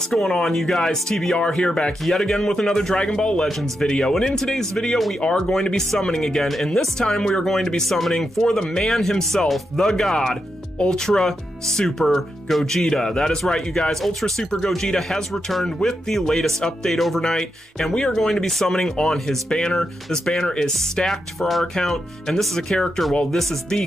What's going on you guys, TBR here back yet again with another Dragon Ball Legends video, and in today's video we are going to be summoning again, and this time we are going to be summoning for the man himself, the god, Ultra Super Gogeta. That is right, you guys. Ultra Super Gogeta has returned with the latest update overnight, and we are going to be summoning on his banner. This banner is stacked for our account, and this is a character, well, this is the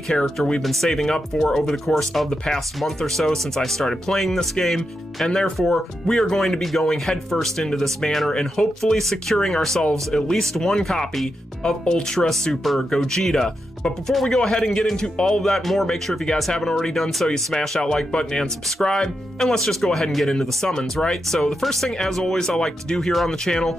character we've been saving up for over the course of the past month or so since I started playing this game, and therefore we are going to be going headfirst into this banner and hopefully securing ourselves at least one copy of Ultra Super Gogeta. But before we go ahead and get into all of that more, make sure if you guys haven't already done so, you smash that like button and subscribe. And let's just go ahead and get into the summons, right? So the first thing, as always, I like to do here on the channel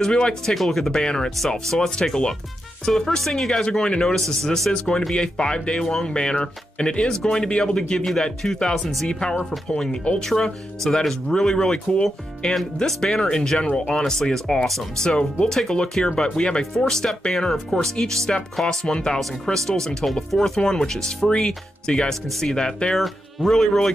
is we like to take a look at the banner itself. So let's take a look. So the first thing you guys are going to notice is this is going to be a five day long banner and it is going to be able to give you that 2000 Z power for pulling the Ultra. So that is really, really cool. And this banner in general, honestly, is awesome. So we'll take a look here, but we have a four step banner. Of course, each step costs 1000 crystals until the fourth one, which is free. So you guys can see that there. Really, really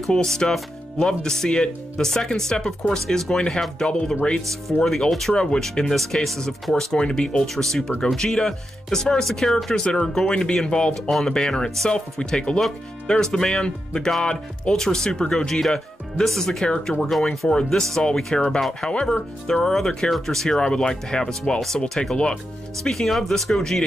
cool stuff. Love to see it. The second step, of course, is going to have double the rates for the Ultra, which in this case is, of course, going to be Ultra Super Gogeta. As far as the characters that are going to be involved on the banner itself, if we take a look, there's the man, the god, Ultra Super Gogeta. This is the character we're going for. This is all we care about. However, there are other characters here I would like to have as well, so we'll take a look. Speaking of, this Gogeta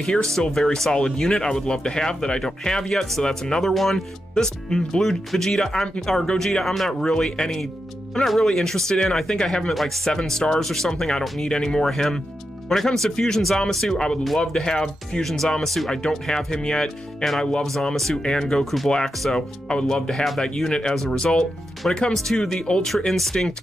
here, still very solid unit I would love to have that I don't have yet, so that's another one. This blue Vegeta, I'm, or Gogeta, I'm not really any, I'm not really interested in. I think I have him at like seven stars or something. I don't need any more of him. When it comes to Fusion Zamasu, I would love to have Fusion Zamasu. I don't have him yet, and I love Zamasu and Goku Black, so I would love to have that unit as a result. When it comes to the Ultra Instinct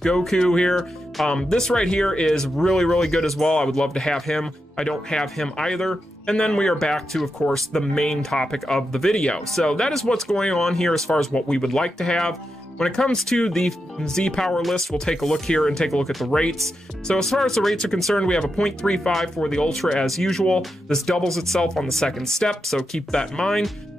Goku here, um, this right here is really, really good as well. I would love to have him. I don't have him either. And then we are back to, of course, the main topic of the video. So that is what's going on here as far as what we would like to have. When it comes to the Z power list, we'll take a look here and take a look at the rates. So as far as the rates are concerned, we have a 0.35 for the Ultra as usual. This doubles itself on the second step, so keep that in mind.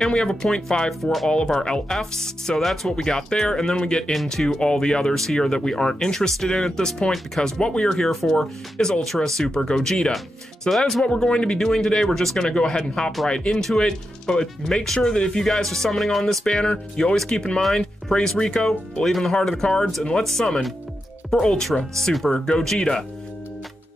And we have a 0.5 for all of our LFs, so that's what we got there. And then we get into all the others here that we aren't interested in at this point because what we are here for is Ultra Super Gogeta. So that is what we're going to be doing today. We're just going to go ahead and hop right into it. But make sure that if you guys are summoning on this banner, you always keep in mind, praise Rico, believe in the heart of the cards, and let's summon for Ultra Super Gogeta.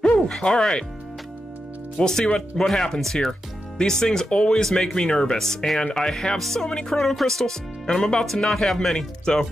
Whew, all right. We'll see what, what happens here. These things always make me nervous, and I have so many Chrono Crystals, and I'm about to not have many, so...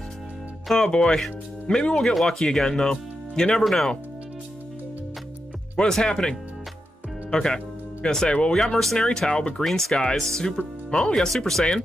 Oh boy. Maybe we'll get lucky again, though. You never know. What is happening? Okay. I'm gonna say, well, we got Mercenary Tao, but Green Skies, Super... Oh, we got Super Saiyan.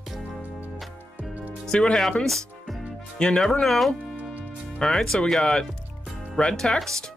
See what happens. You never know. Alright, so we got red text.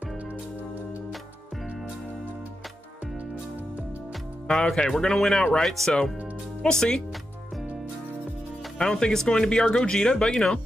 Okay, we're gonna win outright, so we'll see. I don't think it's going to be our Gogeta, but you know.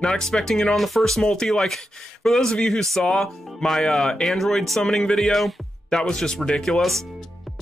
Not expecting it on the first multi. Like, for those of you who saw my uh, Android summoning video, that was just ridiculous.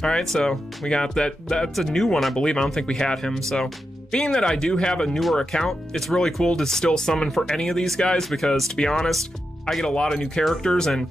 All right, so we got that. That's a new one, I believe. I don't think we had him, so. Being that I do have a newer account, it's really cool to still summon for any of these guys because, to be honest, I get a lot of new characters and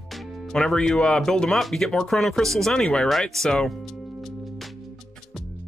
whenever you uh, build them up, you get more Chrono Crystals anyway, right? So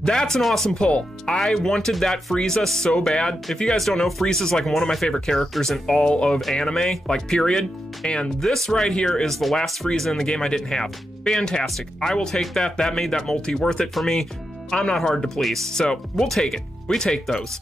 that's an awesome pull. I wanted that Frieza so bad. If you guys don't know, Frieza's like one of my favorite characters in all of anime, like period. And this right here is the last Frieza in the game I didn't have. Fantastic. I will take that. That made that multi worth it for me. I'm not hard to please, so we'll take it. We take those.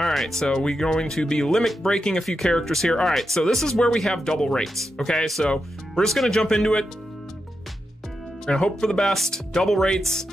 All right, so we're going to be limit breaking a few characters here. All right, so this is where we have double rates. Okay, so we're just gonna jump into it. Gonna hope for the best. Double rates.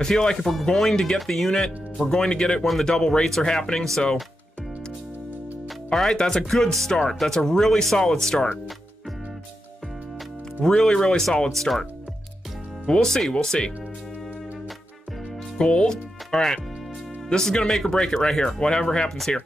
I feel like if we're going to get the unit, we're going to get it when the double rates are happening, so. All right, that's a good start. That's a really solid start. Really, really solid start. We'll see, we'll see. Gold. All right. This is gonna make or break it right here, whatever happens here.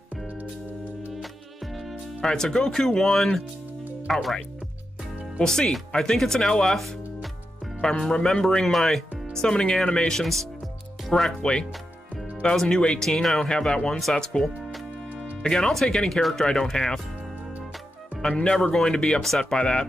All right, so Goku won outright. We'll see. I think it's an LF, if I'm remembering my summoning animations correctly. That was a new 18, I don't have that one, so that's cool. Again, I'll take any character I don't have. I'm never going to be upset by that.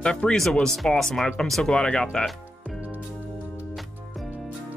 That Frieza was awesome. I, I'm so glad I got that.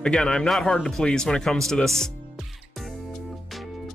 Again, I'm not hard to please when it comes to this.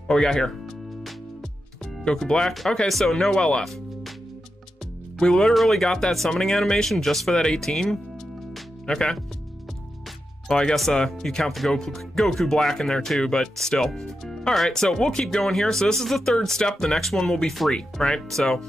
What we got here? Goku Black. Okay, so no LF. We literally got that summoning animation just for that 18. Okay. Well, I guess uh, you count the Goku, Goku Black in there too, but still. All right, so we'll keep going here. So this is the third step. The next one will be free, right? So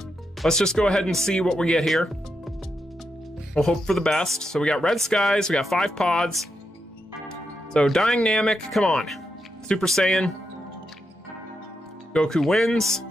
let's just go ahead and see what we get here. We'll hope for the best. So we got red skies, we got five pods. So Dying Namek, come on. Super Saiyan. Goku wins.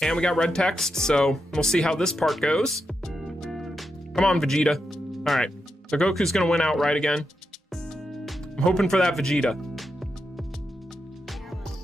And we got red text, so we'll see how this part goes. Come on, Vegeta. All right, so Goku's gonna win outright again. I'm hoping for that Vegeta.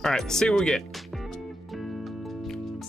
All right, see what we get.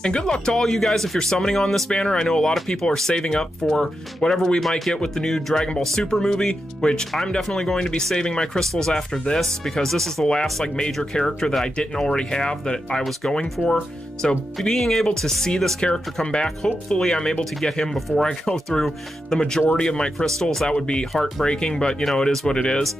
And good luck to all you guys if you're summoning on this banner. I know a lot of people are saving up for whatever we might get with the new Dragon Ball Super movie, which I'm definitely going to be saving my crystals after this because this is the last like major character that I didn't already have that I was going for. So being able to see this character come back, hopefully I'm able to get him before I go through the majority of my crystals. That would be heartbreaking, but you know, it is what it is.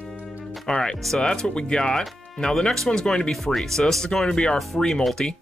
All right, so that's what we got. Now the next one's going to be free. So this is going to be our free multi.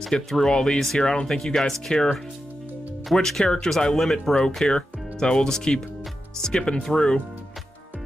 Let's get through all these here. I don't think you guys care which characters I limit broke here. So we'll just keep skipping through.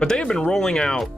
But they have been rolling out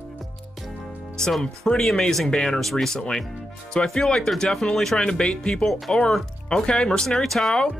some pretty amazing banners recently. So I feel like they're definitely trying to bait people. Or, okay, Mercenary Tao,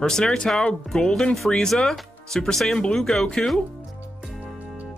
Mercenary Tao, Golden Frieza, Super Saiyan Blue Goku.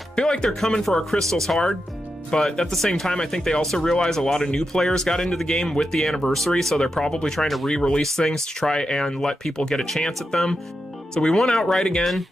I feel like they're coming for our crystals hard but at the same time, I think they also realize a lot of new players got into the game with the anniversary, so they're probably trying to re release things to try and let people get a chance at them. So we won outright again.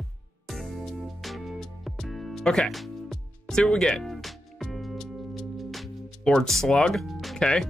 Okay, see what we get. Lord Slug, okay.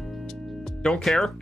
Don't care.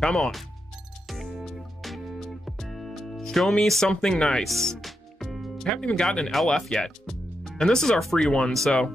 Come on. Show me something nice. I haven't even gotten an LF yet. And this is our free one, so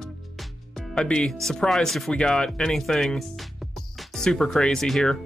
I'd be surprised if we got anything super crazy here.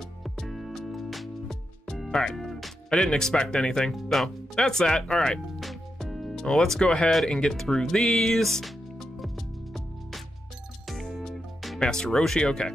All right, I didn't expect anything, so that's that. All right, well, let's go ahead and get through these. Master Roshi, okay.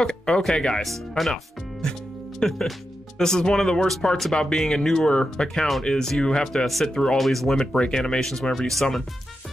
Okay, okay, guys, enough. this is one of the worst parts about being a newer account is you have to sit through all these limit break animations whenever you summon.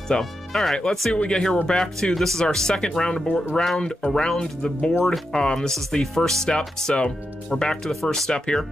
So, all right, let's see what we get here. We're back to this is our second round board, round around the board. Um, this is the first step, so we're back to the first step here.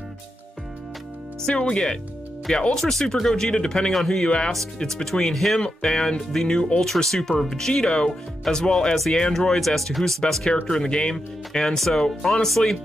See what we get. Yeah, Ultra Super Gogeta, depending on who you ask, it's between him and the new Ultra Super Vegito, as well as the androids as to who's the best character in the game. And so, honestly,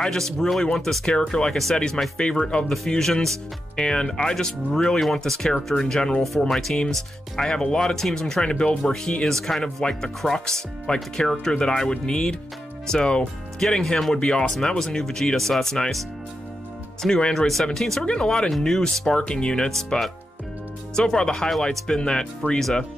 I just really want this character. Like I said, he's my favorite of the fusions, and I just really want this character in general for my teams. I have a lot of teams I'm trying to build where he is kind of like the crux, like the character that I would need. So getting him would be awesome. That was a new Vegeta, so that's nice. It's a new Android 17, so we're getting a lot of new sparking units, but so far the highlight's been that Frieza.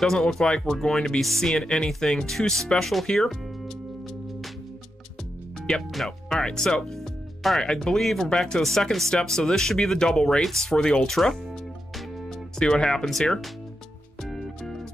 Doesn't look like we're going to be seeing anything too special here. Yep, no. All right, so, all right, I believe we're back to the second step. So this should be the double rates for the Ultra. See what happens here.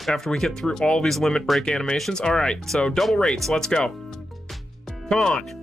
After we get through all these limit break animations. All right, so double rates, let's go. Come on.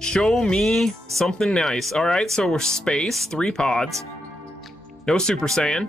Show me something nice. All right, so we're space, three pods. No Super Saiyan.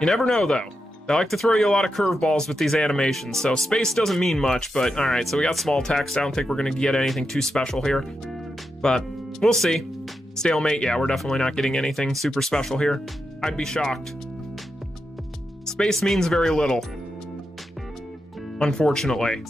You never know, though. I like to throw you a lot of curveballs with these animations, so space doesn't mean much, but alright, so we got small text. I don't think we're to get anything too special here. But we'll see. Stalemate, yeah, we're definitely not getting anything super special here. I'd be shocked. Space means very little. Unfortunately.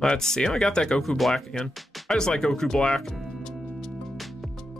Let's see. Oh, I got that Goku Black again. I just like Goku Black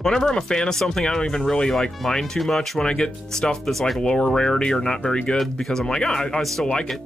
whenever I'm a fan of something, I don't even really like mind too much when I get stuff that's like lower rarity or not very good because I'm like, ah, I, I still like it.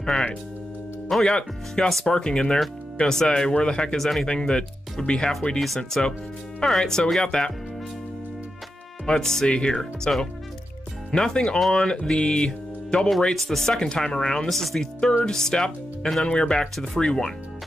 All right. Oh, we got got sparking in there. I'm gonna say where the heck is anything that would be halfway decent. So, all right, so we got that. Let's see here. So Nothing on the double rates the second time around. This is the third step, and then we are back to the free one.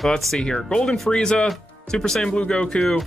So let's see here. Golden Frieza, Super Saiyan Blue Goku,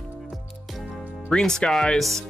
Green Skies,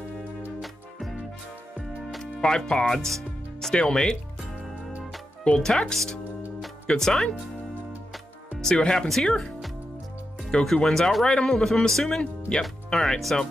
five pods, stalemate, gold text, good sign. See what happens here. Goku wins outright, I'm, I'm assuming. Yep. All right, so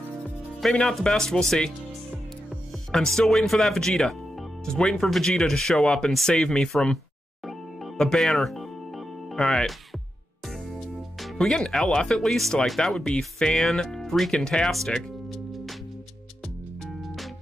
maybe not the best. We'll see. I'm still waiting for that Vegeta. Just waiting for Vegeta to show up and save me from the banner. All right. We get an LF at least? Like, that would be fan freaking tastic.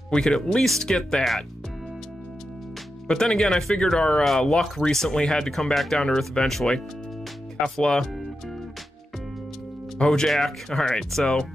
We could at least get that. But then again, I figured our uh, luck recently had to come back down to earth eventually. Kefla. Bojack. All right, so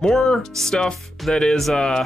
more stuff that is uh,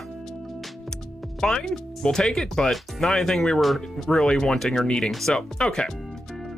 fine. We'll take it, but not anything we were really wanting or needing. So, okay.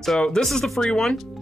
So this is the free one.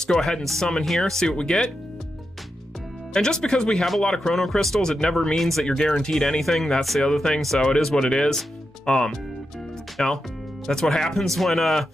Just go ahead and summon here, see what we get. And just because we have a lot of chrono crystals, it never means that you're guaranteed anything. That's the other thing. So it is what it is. Um, know, that's what happens when uh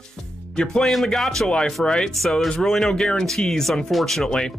you're playing the gotcha life, right? So there's really no guarantees, unfortunately.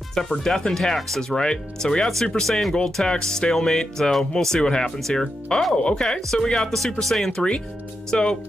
Except for death and taxes, right? So we got Super Saiyan Gold Tax, Stalemate, so we'll see what happens here. Oh, okay, so we got the Super Saiyan 3. So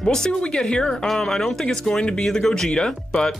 we'll see what we get here. Um, I don't think it's going to be the Gogeta, but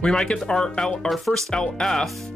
we might get our L, our first LF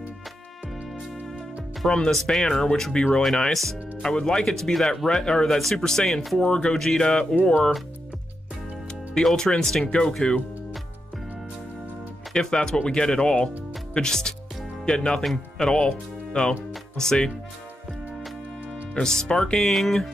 from this banner, which would be really nice. I would like it to be that red or that Super Saiyan 4 Gogeta or the Ultra Instinct Goku. If that's what we get at all. Could just get nothing at all. So we'll see. There's Sparking.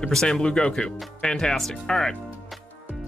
Super Saiyan Blue Goku. Fantastic. Alright.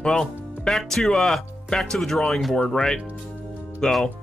Well, back to uh back to the drawing board, right? So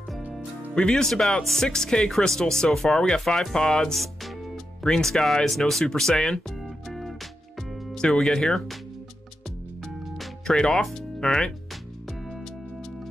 we've used about 6k crystals so far. We got five pods, green skies, no Super Saiyan. See what we get here. Trade off. All right.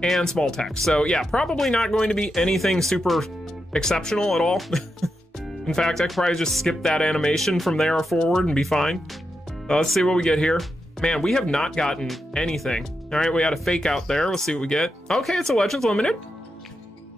And small text. So yeah, probably not going to be anything super exceptional at all. In fact, I could probably just skip that animation from there forward and be fine. Uh, let's see what we get here. Man, we have not gotten anything. All right, we had a fake out there. We'll see what we get. Okay, it's a Legends Limited.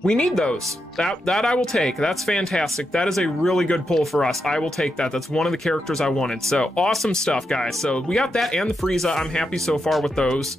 We need those. That that I will take. That's fantastic. That is a really good pull for us. I will take that. That's one of the characters I wanted. So awesome stuff, guys. So we got that and the Frieza. I'm happy so far with those.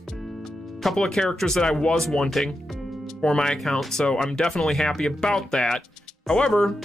Couple of characters that I was wanting for my account. So I'm definitely happy about that. However,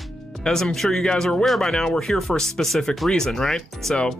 as I'm sure you guys are aware by now, we're here for a specific reason, right? So,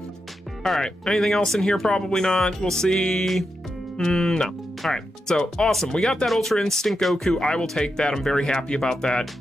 all right. Anything else in here? Probably not. We'll see. Mm, no. All right. So awesome. We got that Ultra Instinct Goku. I will take that. I'm very happy about that.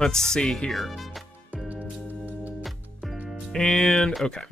Let's see here. And okay.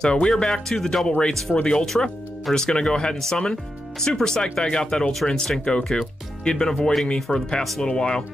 So we are back to the double rates for the Ultra. We're just gonna go ahead and summon. Super psyched I got that Ultra Instinct Goku. He'd been avoiding me for the past little while.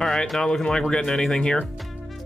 All right, not looking like we're getting anything here.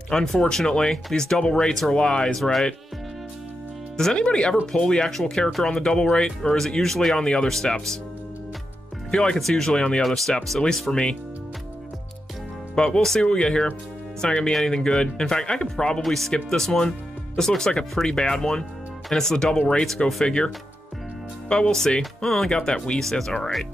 Unfortunately, these double rates are lies, right? Does anybody ever pull the actual character on the double rate, or is it usually on the other steps? I feel like it's usually on the other steps, at least for me. But we'll see what we get here. It's not gonna be anything good. In fact, I could probably skip this one. This looks like a pretty bad one, and it's the double rates, go figure. But we'll see. Oh, I got that Whis, that's alright.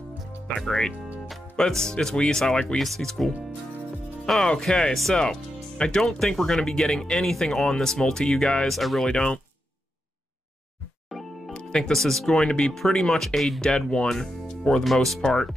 Not great. But it's, it's Whis, I like Whis, he's cool. Okay, so, I don't think we're gonna be getting anything on this multi, you guys, I really don't I think this is going to be pretty much a dead one for the most part.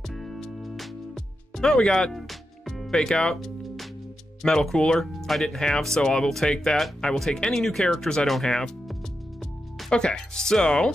Oh, we got Fake Out, Metal Cooler. I didn't have, so I will take that. I will take any new characters I don't have. Okay, so...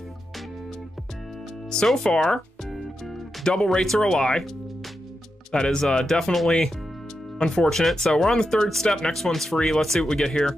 So far, double rates are a lie. That is uh, definitely unfortunate. So we're on the third step. Next one's free. Let's see what we get here.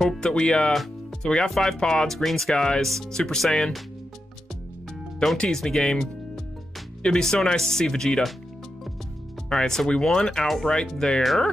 Hope that we uh, so we got five pods, green skies, Super Saiyan. Don't tease me, game. It'd be so nice to see Vegeta. All right, so we won outright there.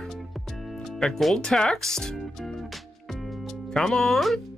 Got gold text. Come on.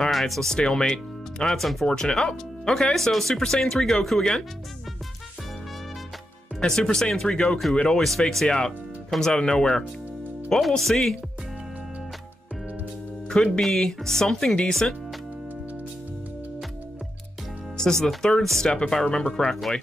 All right, so stalemate. Oh, that's unfortunate. Oh, okay, so Super Saiyan 3 Goku again. And Super Saiyan 3 Goku, it always fakes you out. Comes out of nowhere. Well, we'll see. Could be something decent. This is the third step, if I remember correctly.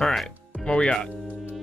All right, what we got?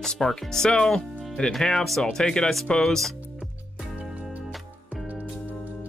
Sparking Cell. I didn't have, so I'll take it, I suppose.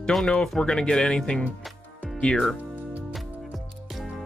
Don't know if we're gonna get anything here.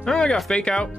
Oh, I got Fake Out.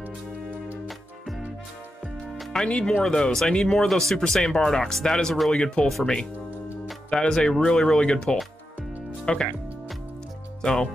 I need more of those. I need more of those Super Saiyan Bardocks. That is a really good pull for me. That is a really, really good pull. Okay. So,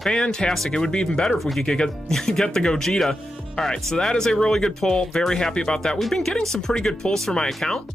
fantastic. It would be even better if we could get, get the Gogeta. All right, so that is a really good pull. Very happy about that. We've been getting some pretty good pulls for my account.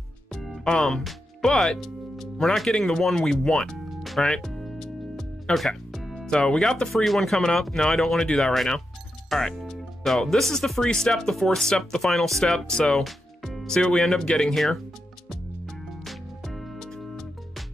Um, but we're not getting the one we want, right? Okay. So we got the free one coming up. No, I don't want to do that right now. All right. So this is the free step, the fourth step, the final step. So see what we end up getting here.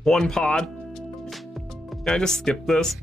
One pod. Can I just skip this?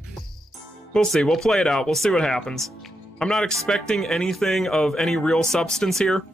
We'll see. We'll play it out. We'll see what happens. I'm not expecting anything of any real substance here.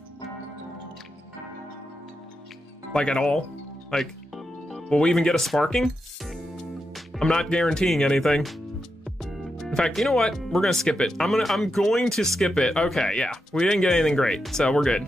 Like at all. Like, will we even get a sparking? I'm not guaranteeing anything. In fact, you know what? We're gonna skip it. I'm gonna I'm going to skip it. Okay, yeah. We didn't get anything great, so we're good.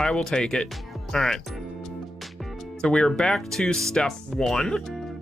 I will take it. Alright. So we are back to step one.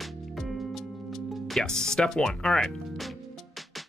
Yes, step one. Alright.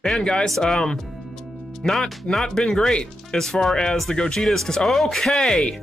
Man, guys, um not not been great as far as the Gogeta is concerned. Okay.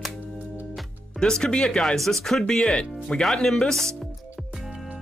This could be it, guys. This could be it. We got Nimbus.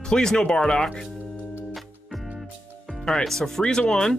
Please no Bardock. All right, so Frieza one,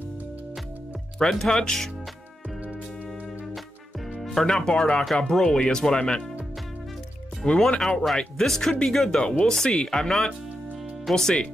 Red Touch, or not Bardock, uh, Broly is what I meant. We won outright. This could be good though. We'll see. I'm not. We'll see.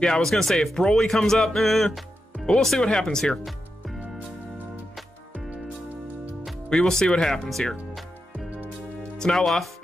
Yeah, I was gonna say if Broly comes up, eh, we'll see what happens here. We will see what happens here. So now off.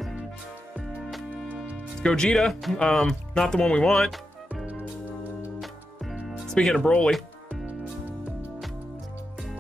It's Gogeta. Um, not the one we want. Speaking of Broly.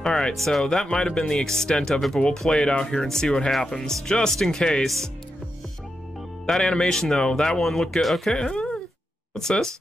All right, so that might have been the extent of it, but we'll play it out here and see what happens, just in case. That animation, though, that one looked good. Okay, uh, what's this?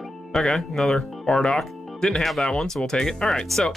Okay, another Bardock. Didn't have that one, so we'll take it. All right, so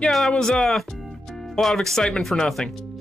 yeah, that was uh, a lot of excitement for nothing.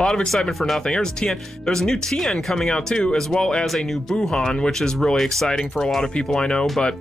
A lot of excitement for nothing. There's a Tien. There's a new Tien coming out too, as well as a new Buuhan, which is really exciting for a lot of people I know. But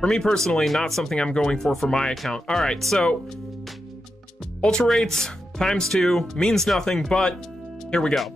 for me personally, not something I'm going for for my account. All right, so ultra rates times two means nothing, but here we go.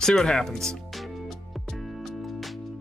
See what happens.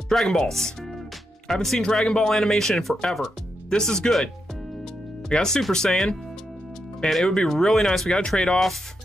Dragon Balls. I haven't seen Dragon Ball animation in forever. This is good. We got Super Saiyan. And it would be really nice. We got to trade off.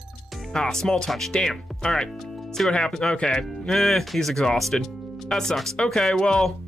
Ah, small touch. Damn. All right. See what happens. Okay. Eh, he's exhausted. That sucks. Okay, well,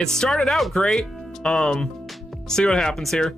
it started out great. Um, see what happens here.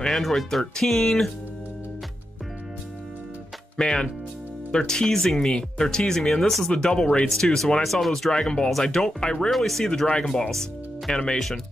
Android 13. Man, they're teasing me. They're teasing me, and this is the double rates too. So when I saw those Dragon Balls, I don't, I rarely see the Dragon Balls animation.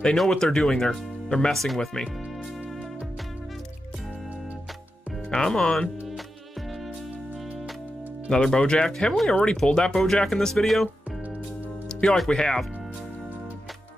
They know what they're doing. They're, they're messing with me. Come on. Another Bojack. Haven't we already pulled that Bojack in this video? feel like we have.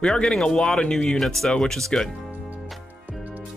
We are getting a lot of new units though, which is good.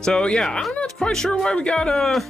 So yeah, I'm not quite sure why we got, uh,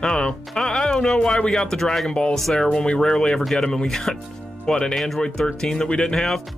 I don't know. I, I don't know why we got the Dragon Balls there when we rarely ever get them and we got, what, an Android 13 that we didn't have?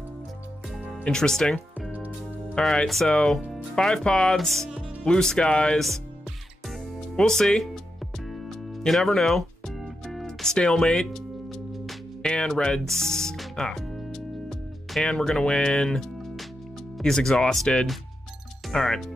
Interesting. All right, so five pods, blue skies. We'll see. You never know. Stalemate and reds. Ah, and we're gonna win. He's exhausted. All right.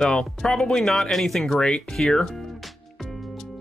So probably not anything great here.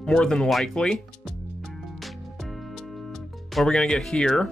More than likely. What are we gonna get here?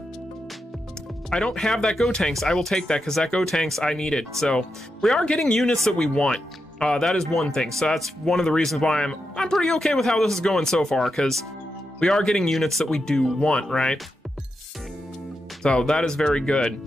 I don't have that Gotenks. I will take that because that Gotenks, I need it. So we are getting units that we want. Uh, that is one thing. So that's one of the reasons why I'm I'm pretty okay with how this is going so far because we are getting units that we do want, right? So that is very good.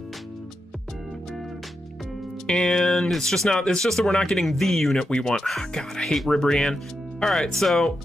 And it's just not, it's just that we're not getting the unit we want. Oh, God, I hate Ribrianne. All right, so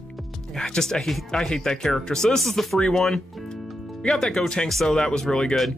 I just, I hate, I hate that character. So this is the free one. We got that Go Tank, so that was really good.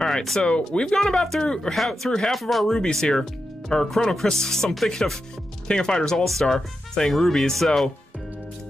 All right, so we've gone about through, through half of our rubies here. Or Chrono Crystals, I'm thinking of King of Fighters All-Star saying rubies, so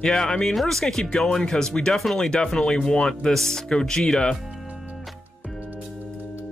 yeah, I mean, we're just gonna keep going because we definitely, definitely want this Gogeta.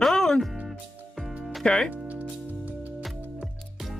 Oh, okay.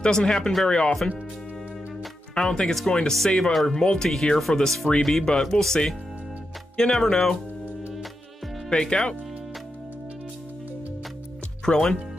Doesn't happen very often. I don't think it's going to save our multi here for this freebie, but we'll see. You never know. Fake out. Krillin.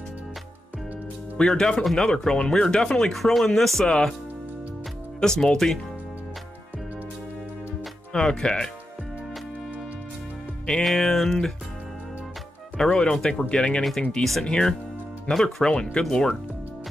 We are definitely another Krillin. We are definitely Krillin this uh this multi. Okay. And I really don't think we're getting anything decent here. Another Krillin, good lord.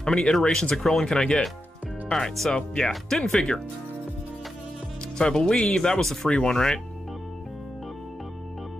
How many iterations of Krillin can I get? All right, so yeah, didn't figure. So I believe that was the free one, right?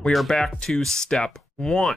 We are back to step one.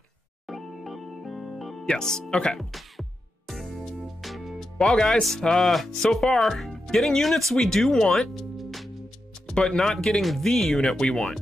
Yes, okay. Well, guys, uh, so far, getting units we do want, but not getting the unit we want.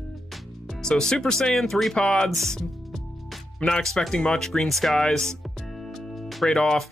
So Super Saiyan, three pods. I'm not expecting much. Green skies. Trade off.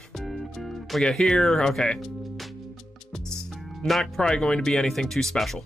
We get here. Okay. Not probably going to be anything too special.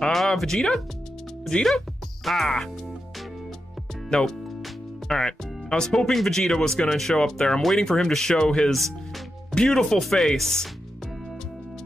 Uh, Vegeta? Vegeta? Ah. Nope. All right. I was hoping Vegeta was going to show up there. I'm waiting for him to show his beautiful face.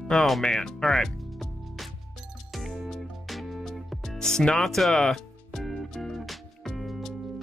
Oh, man. All right. Uh...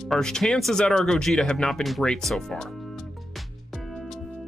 Our chances at our Gogeta have not been great so far.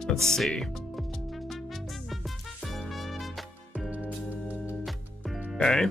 Let's see. Okay.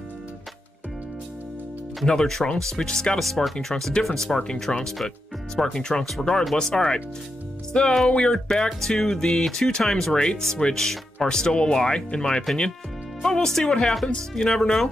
Another Trunks. We just got a Sparking Trunks, a different Sparking Trunks, but Sparking Trunks regardless. All right. So we are back to the two times rates, which are still a lie, in my opinion. But we'll see what happens. You never know.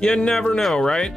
You never know, right?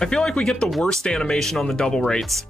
I feel like we get the worst animation on the double rates.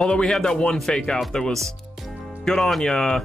Although we had that one fake out that was good on ya,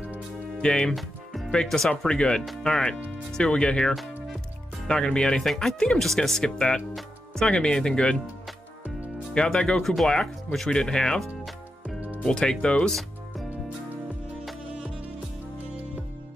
game. Faked us out pretty good. All right, see what we get here. Not gonna be anything. I think I'm just gonna skip that. It's not gonna be anything good. Got that Goku Black, which we didn't have. We'll take those.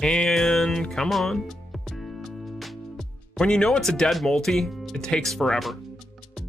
And come on. When you know it's a dead multi, it takes forever.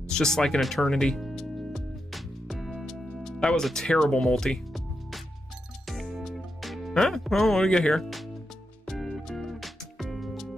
It's just like an eternity. That was a terrible multi. Huh? Well, what do we get here?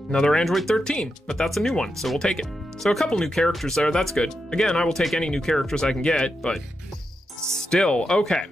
Another Android 13, but that's a new one, so we'll take it. So a couple new characters there, that's good. Again, I will take any new characters I can get, but still, okay.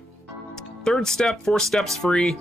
Third step, four steps free.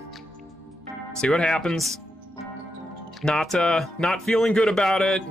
See what happens. Not, uh, not feeling good about it.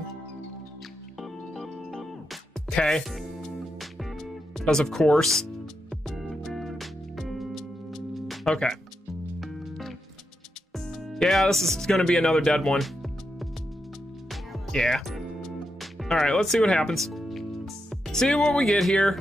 Okay. Because of course. Okay. Yeah, this is gonna be another dead one. Yeah. All right, let's see what happens. See what we get here.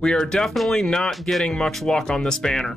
We are definitely not getting much luck on this banner.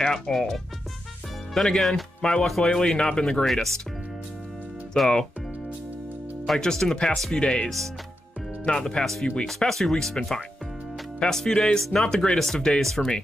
At all. Then again, my luck lately not been the greatest. So, like just in the past few days, not in the past few weeks. Past few weeks have been fine. Past few days, not the greatest of days for me.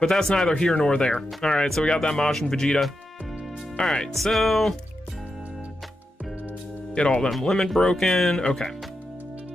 But that's neither here nor there. All right, so we got that Majin Vegeta. All right, so Get all them limit broken. Okay.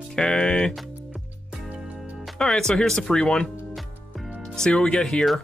Okay. All right, so here's the free one. See what we get here.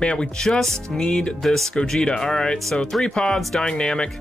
Man, we just need this Gogeta. All right, so three pods, dynamic.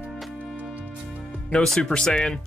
No Super Saiyan.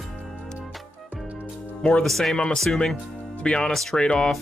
More of the same, I'm assuming. To be honest, trade off.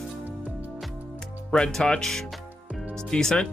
Red Touch. It's decent.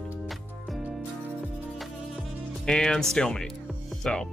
And Stalemate. So,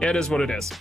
it is what it is.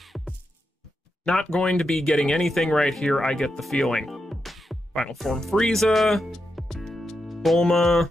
Not going to be getting anything right here, I get the feeling. Final form Frieza. Bulma.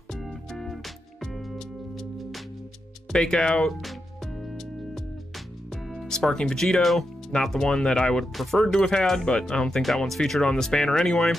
Fake out. Sparking Vegito. not the one that I would have preferred to have had, but I don't think that one's featured on this banner anyway.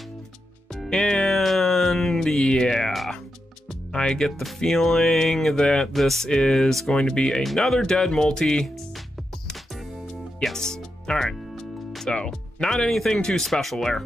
And yeah, I get the feeling that this is going to be another dead multi. Yes. All right. So, not anything too special there.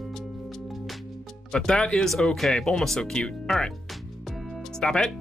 But that is okay. Bulma's so cute. All right. Stop it.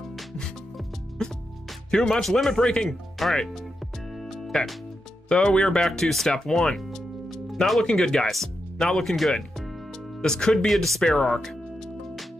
too much limit breaking. All right. Okay. So we are back to step one. Not looking good, guys. Not looking good. This could be a despair arc.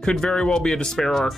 Could very well be a despair arc.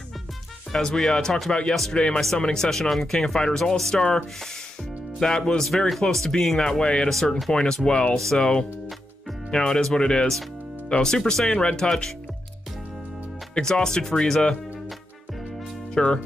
As we uh, talked about yesterday in my summoning session on the King of Fighters All Star, that was very close to being that way at a certain point as well. So, you know, it is what it is. So, Super Saiyan Red Touch, Exhausted Frieza. Sure.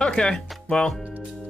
Okay, well,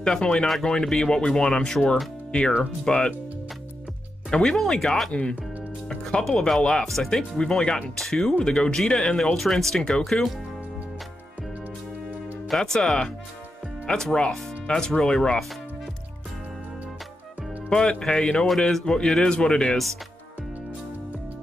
definitely not going to be what we want, I'm sure, here, but. And we've only gotten a couple of LFs. I think we've only gotten two the Gogeta and the Ultra Instinct Goku. That's, uh, that's rough. That's really rough. But hey, you know what is what it is what it is.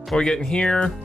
What we getting here?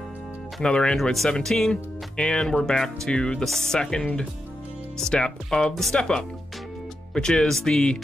Another Android 17, and we're back to the second step of the step up, which is the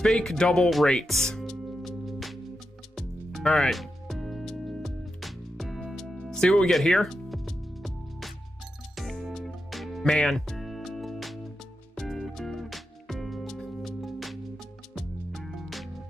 fake double rates. All right. See what we get here? Man,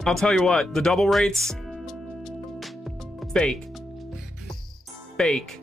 I'll tell you what, the double rates, fake. Fake.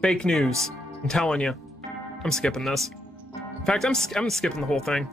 Fake news. I'm telling you. I'm skipping this. In fact, I'm, I'm skipping the whole thing.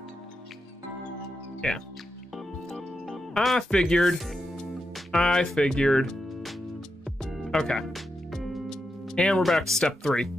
Yeah. I figured. I figured. Okay. And we're back to step three.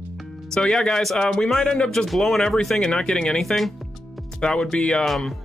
So yeah, guys, uh, we might end up just blowing everything and not getting anything. That would be um,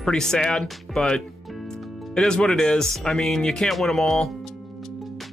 pretty sad, but it is what it is. I mean, you can't win them all.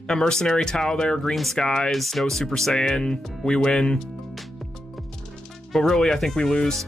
A mercenary Tao there, green skies, no Super Saiyan, we win. But really, I think we lose.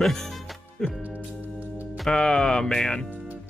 oh, man.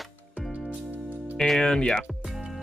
And yeah.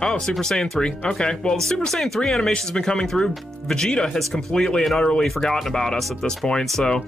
Oh, Super Saiyan 3. Okay, well, the Super Saiyan 3 animation's been coming through. Vegeta has completely and utterly forgotten about us at this point, so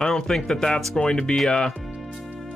I don't think that that's going to be uh,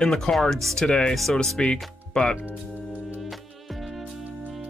in the cards today, so to speak. But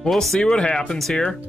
we'll see what happens here.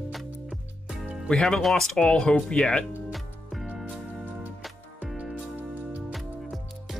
We haven't lost all hope yet.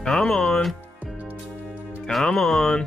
Come on. Come on.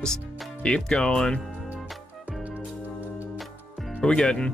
Just keep going. What are we getting?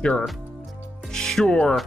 Sure. Sure.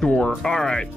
Sure. All right.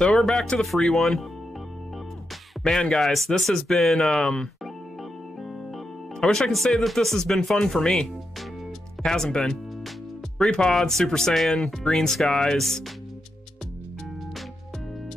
So we're back to the free one. Man, guys, this has been, um... I wish I could say that this has been fun for me. Hasn't been. Free pods, Super Saiyan, green skies.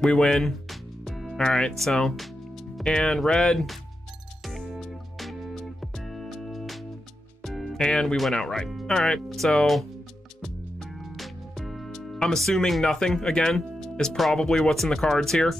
We win. Alright, so... And red. And we went outright. Alright, so... I'm assuming nothing again is probably what's in the cards here.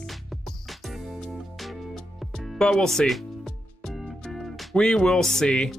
But we'll see. We will see.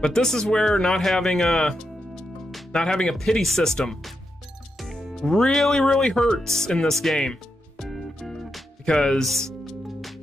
But this is where not having a not having a pity system really really hurts in this game. Because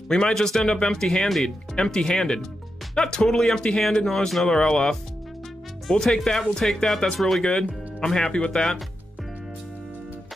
we might just end up empty-handed. Empty-handed. Not totally empty-handed. No, there's another LF. We'll take that. We'll take that. That's really good. I'm happy with that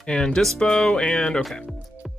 and Dispo, and okay.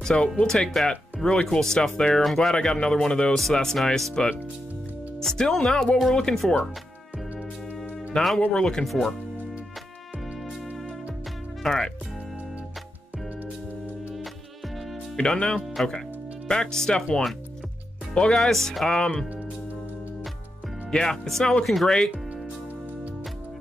So we'll take that. Really cool stuff there. I'm glad I got another one of those, so that's nice, but still not what we're looking for. Not what we're looking for. All right. We done now? Okay. Back to step one. Well, guys, um, yeah, it's not looking great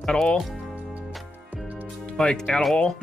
at all. Like, at all.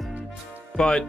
But,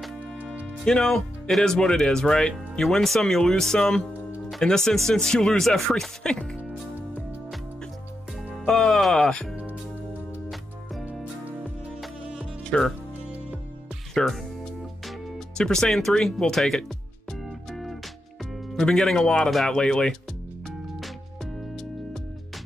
you know, it is what it is, right? You win some, you lose some. In this instance, you lose everything. Ah. uh, sure. Sure. Super Saiyan 3, we'll take it. We've been getting a lot of that lately.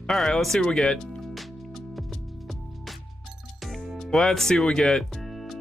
Alright, let's see what we get. Let's see what we get.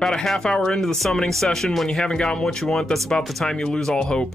About a half hour into the summoning session, when you haven't gotten what you want, that's about the time you lose all hope.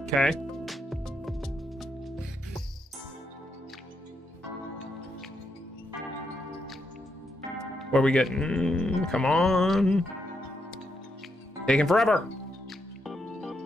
Okay. What are we getting? Mm, come on. Taking forever.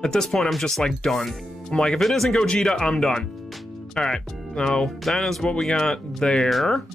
At this point, I'm just like done. I'm like, if it isn't Gogeta, I'm done. All right, so that is what we got there.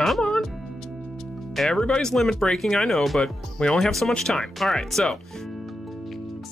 Come on. Everybody's limit breaking, I know, but we only have so much time. All right, so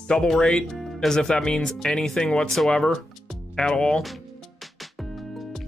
double rate, as if that means anything whatsoever at all.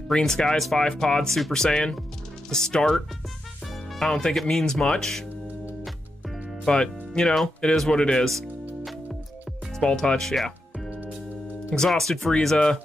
Green Skies, five pod, Super Saiyan to start. I don't think it means much, but you know, it is what it is. Small touch, yeah. Exhausted Frieza.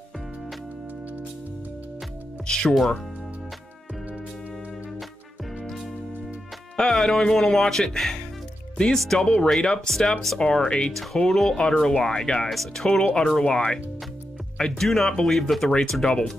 Sure. I don't even want to watch it. These double rate up steps are a total utter lie, guys. A total utter lie. I do not believe that the rates are doubled.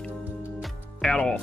At all.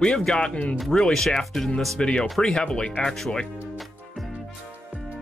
We have gotten really shafted in this video, pretty heavily, actually.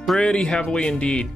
Pretty heavily indeed.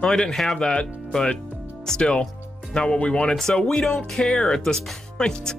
Well, I didn't have that, but still, not what we wanted, so we don't care at this point.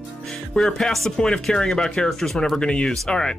We are past the point of caring about characters we're never going to use. All right,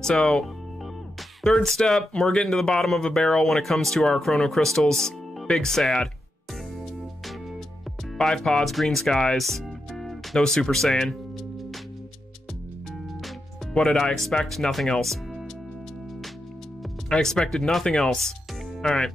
so third step, we're getting to the bottom of a barrel when it comes to our chrono crystals. Big sad. Five pods, green skies, no Super Saiyan. What did I expect? Nothing else. I expected nothing else. All right.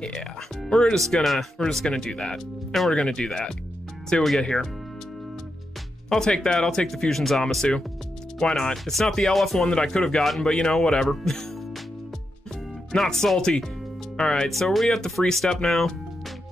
Yeah, we're just gonna we're just gonna do that, and we're gonna do that. See what we get here. I'll take that. I'll take the fusion Zamasu. Why not? It's not the LF one that I could have gotten, but you know, whatever. not salty. All right, so are we at the free step now?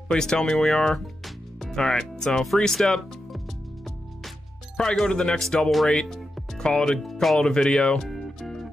Please tell me we are. All right, so free step. Probably go to the next double rate. Call it a call it a video.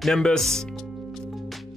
Nimbus,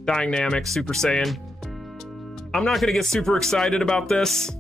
Dynamic, Super Saiyan. I'm not gonna get super excited about this.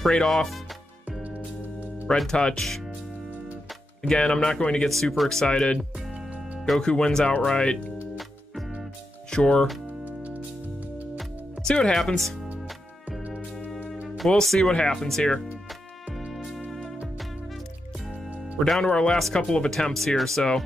Trade off. Red touch. Again, I'm not going to get super excited. Goku wins outright. Sure. See what happens. We'll see what happens here. We're down to our last couple of attempts here, so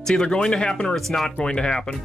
it's either going to happen or it's not going to happen.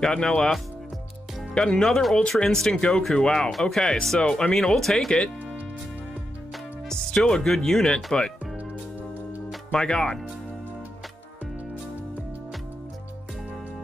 Got an LF. Got another Ultra Instinct Goku. Wow. Okay, so, I mean, we'll take it. Still a good unit, but... My god.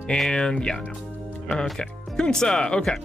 And, yeah, no. Okay. Kunsa, okay.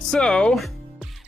So,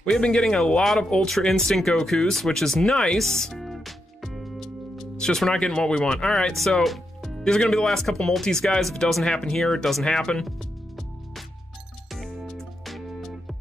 we have been getting a lot of Ultra Instinct Gokus, which is nice. It's just we're not getting what we want. All right, so these are gonna be the last couple multis, guys. If it doesn't happen here, it doesn't happen.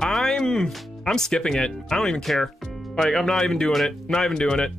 I'm I'm skipping it. I don't even care. Like I'm not even doing it. I'm not even doing it.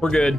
We're good.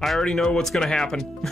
I already know what's gonna happen.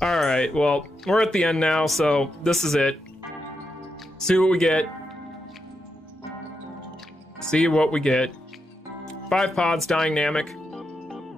All right, well, we're at the end now, so this is it. See what we get. See what we get. Five pods, Dynamic,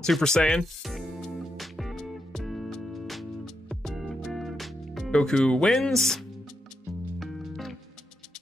Super Saiyan. Goku wins.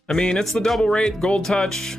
I mean, it's the double rate, gold touch.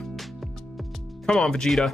Come on, Vegeta.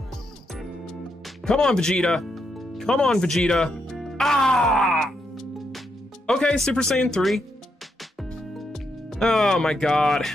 Come on, Vegeta. Come on, Vegeta. Ah! Okay, Super Saiyan 3. Oh my god.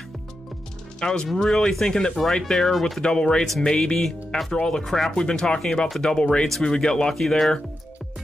I was really thinking that right there with the double rates, maybe, after all the crap we've been talking about the double rates, we would get lucky there.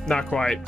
Not quite.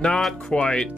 Not quite.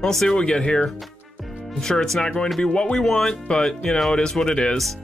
We'll see what we get here. I'm sure it's not going to be what we want, but, you know, it is what it is.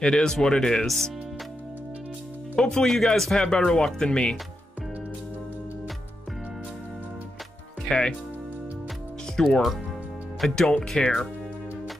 It is what it is. Hopefully you guys have had better luck than me. Okay. Sure. I don't care.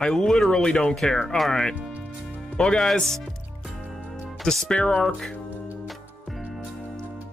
I literally don't care. All right. Well, guys, Despair Arc,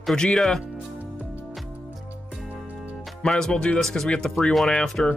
Gogeta. Might as well do this because we get the free one after.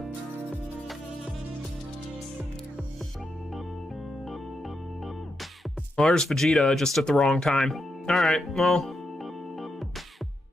Well, there's Vegeta just at the wrong time. All right, well,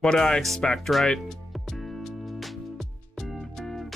what did I expect, right?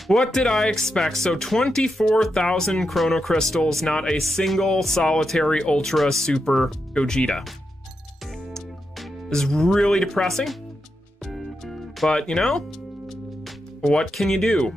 What did I expect? So 24,000 Chrono Crystals, not a single solitary Ultra Super Gogeta. This is really depressing. But, you know, what can you do?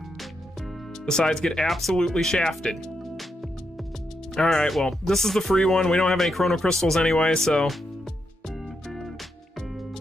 Besides get absolutely shafted. All right, well, this is the free one. We don't have any Chrono Crystals anyway, so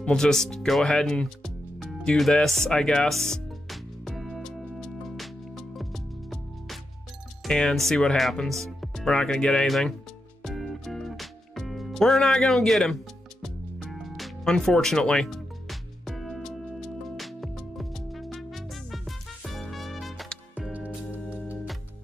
we'll just go ahead and do this, I guess. And see what happens. We're not gonna get anything. We're not gonna get him. Unfortunately.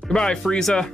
Goodbye, Frieza.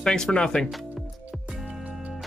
Thanks for nothing.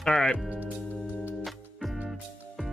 Alright.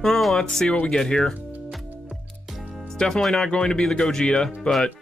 Well, let's see what we get here. It's definitely not going to be the Gogeta, but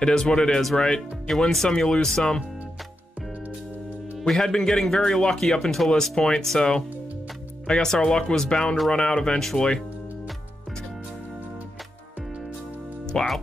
it is what it is, right? You win some, you lose some. We had been getting very lucky up until this point, so I guess our luck was bound to run out eventually. Wow.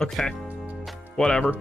Okay. Whatever.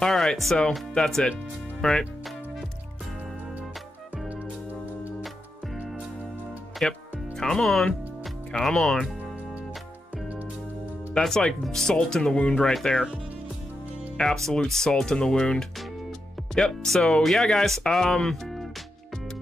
All right, so that's it, right? Yep. Come on. Come on. That's like salt in the wound right there. Absolute salt in the wound. Yep. So, yeah, guys. Um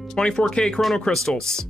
24k chrono crystals.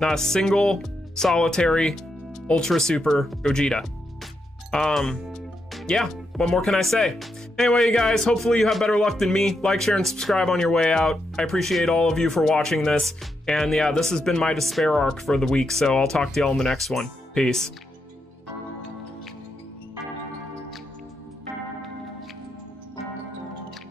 Not a single solitary ultra super Gogeta. Um yeah, what more can I say? Anyway, you guys, hopefully you have better luck than me. Like, share, and subscribe on your way out. I appreciate all of you for watching this. And yeah, this has been my despair arc for the week, so I'll talk to y'all in the next one. Peace.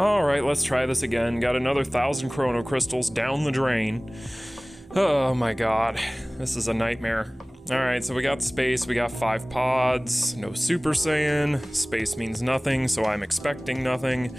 Alright, let's try this again. Got another thousand chrono crystals down the drain. Oh my god. This is a nightmare. Alright, so we got space, we got five pods, no Super Saiyan, space means nothing, so I'm expecting nothing.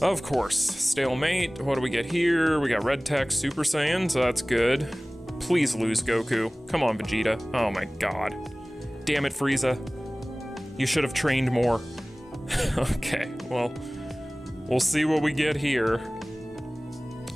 Of course, stalemate, what do we get here? We got red tech, Super Saiyan, so that's good. Please lose Goku. Come on, Vegeta. Oh my god. Damn it, Frieza. You should have trained more. okay, well, we'll see what we get here.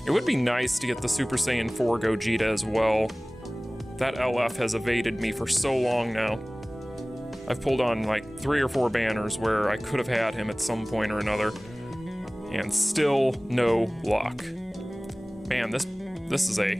It would be nice to get the Super Saiyan 4 Gogeta as well. That LF has evaded me for so long now. I've pulled on like three or four banners where I could have had him at some point or another. And still no luck. Man, this this is a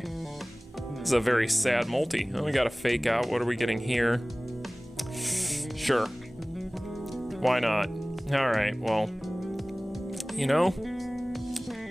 this is a very sad multi. Oh, we got a fake out. What are we getting here? Sure. Why not? Alright, well. You know,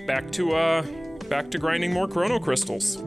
back to uh back to grinding more chrono crystals.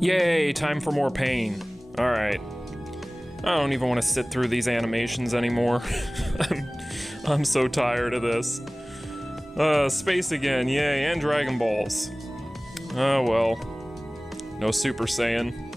Yay, time for more pain. Alright. I don't even want to sit through these animations anymore. I'm, I'm so tired of this. Uh, space again, yay, and Dragon Balls. Oh well. No Super Saiyan.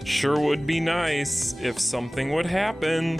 It sure would be nice if something would happen.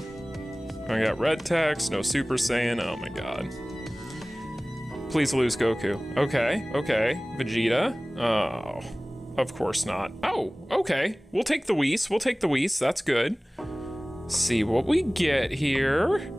I got red text, no Super Saiyan, oh my god. Please lose Goku. Okay, okay. Vegeta. Oh. Of course not. Oh, okay. We'll take the Whis. We'll take the Whis. That's good. See what we get here.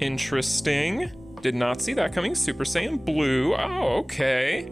Interesting. Did not see that coming. Super Saiyan Blue. Oh, okay.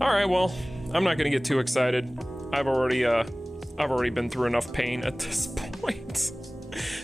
All right, well, I'm not gonna get too excited. I've already, uh, I've already been through enough pain at this point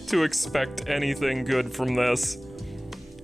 to expect anything good from this.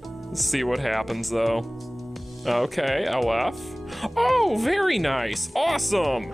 Let's see what happens, though. Okay, LF. Oh, very nice. Awesome.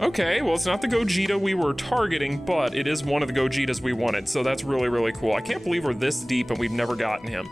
Okay, well, it's not the Gogeta we were targeting, but it is one of the Gogetas we wanted, so that's really, really cool. I can't believe we're this deep and we've never gotten him.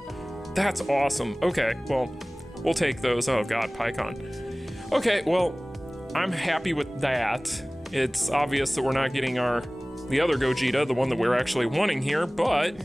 That's awesome. Okay, well, we'll take those. Oh, God, Pikkon. Okay, well, I'm happy with that. It's obvious that we're not getting our the other Gogeta, the one that we're actually wanting here, but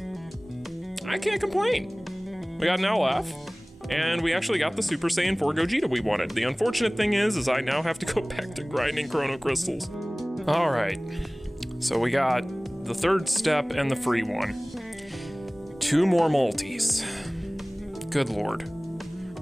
I can't complain. We got an LF, and we actually got the Super Saiyan 4 Gogeta we wanted. The unfortunate thing is, is I now have to go back to grinding Chrono Crystals. All right, so we got the third step and the free one. Two more multis. Good lord.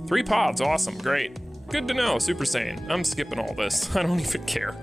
Three pods, awesome, great. Good to know, Super Saiyan. I'm skipping all this. I don't even care.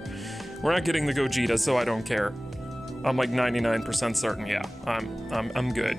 We're not getting the Gogeta, so I don't care. I'm like 99% certain, yeah. I'm, I'm, I'm good.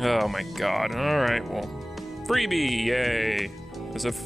Oh my god. Alright, well. Freebie, yay. As if...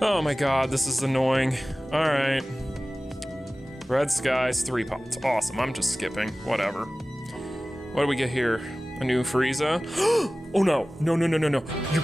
Oh my god, this is annoying. Alright. Red skies, three pots. Awesome, I'm just skipping. Whatever. What do we get here? A new Frieza? oh no, no, no, no, no, no. You...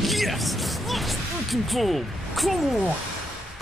Yes! Let's freaking go! Come on!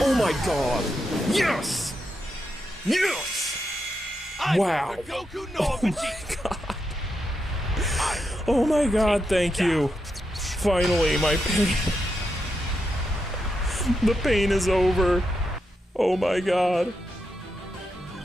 Oh my god! Yes! Yes! Wow! Oh my god! Oh my god, thank you. Finally, my pain. the pain is over. Oh my god.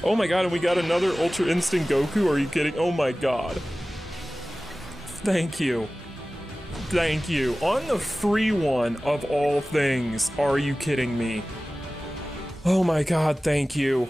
Oh my god, and we got another Ultra Instinct Goku? Are you kidding? Oh my god. Thank you. Thank you. On the free one of all things. Are you kidding me? Oh my god, thank you.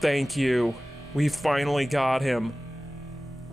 Thank you. We finally got him.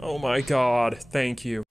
Oh my god, thank you.